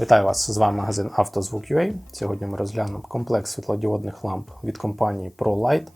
Вітаю вас! З вами магазин «Автозвук.UA». Сьогодні ми розглянемо комплект світлодіодних ламп від компанії ProLight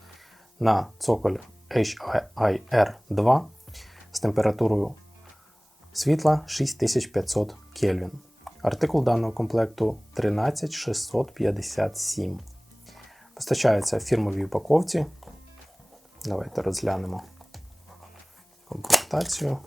на цоколь HIR2 з температурою світла 6500 Кельвін. Артикул даного комплекту 13657. Постачається в фірмовій упаковці. Давайте розглянемо комплектацію.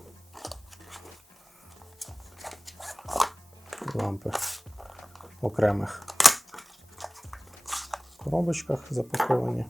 Лампи в окремих коробочках запаковані.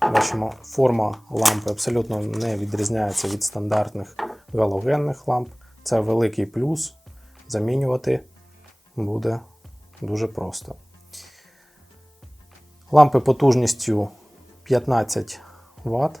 Бачимо, форма лампи абсолютно не відрізняється від стандартних галогенних ламп. Це великий плюс. Замінювати буде дуже просто. Лампи потужністю 15 Вт,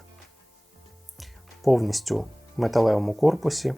повністю в металевому корпусі.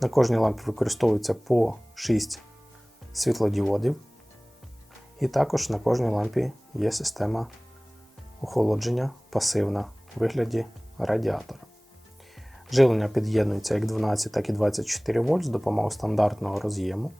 На кожній лампі використовується по 6 світлодіодів. І також на кожній лампі є система охолодження пасивна у вигляді радіатора. Живлення під'єднується як 12, так і 24 вольт з допомогою стандартного роз'єму.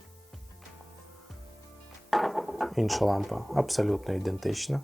Інша лампа абсолютно ідентична.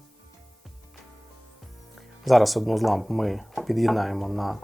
Зараз одну з ламп ми під'єднаємо на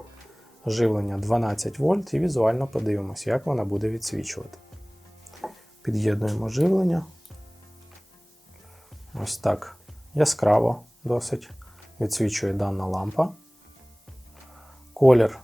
живлення 12 вольт і візуально подивимося, як вона буде відсвічувати. Під'єднуємо живлення. Ось так яскраво досить відсвічує дана лампа. Колір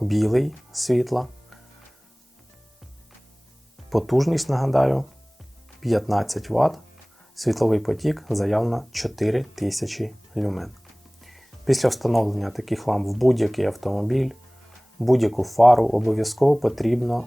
білий світла. Потужність, нагадаю, 15 Вт. Світловий потік заявлено 4000 люмен. Після встановлення таких ламп в будь-який автомобіль, будь-яку фару обов'язково потрібно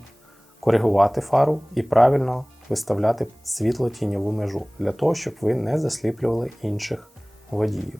коригувати фару і правильно виставляти світло-тіньову межу для того, щоб ви не засліплювали інших водіїв.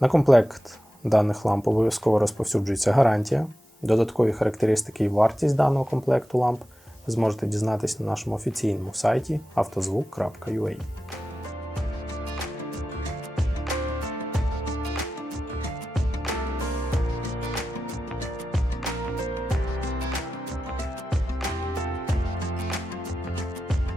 На комплект даних ламп обов'язково розповсюджується гарантія. Додаткові характеристики і вартість даного комплекту ламп ви зможете дізнатися на нашому офіційному сайті автозвук.ua.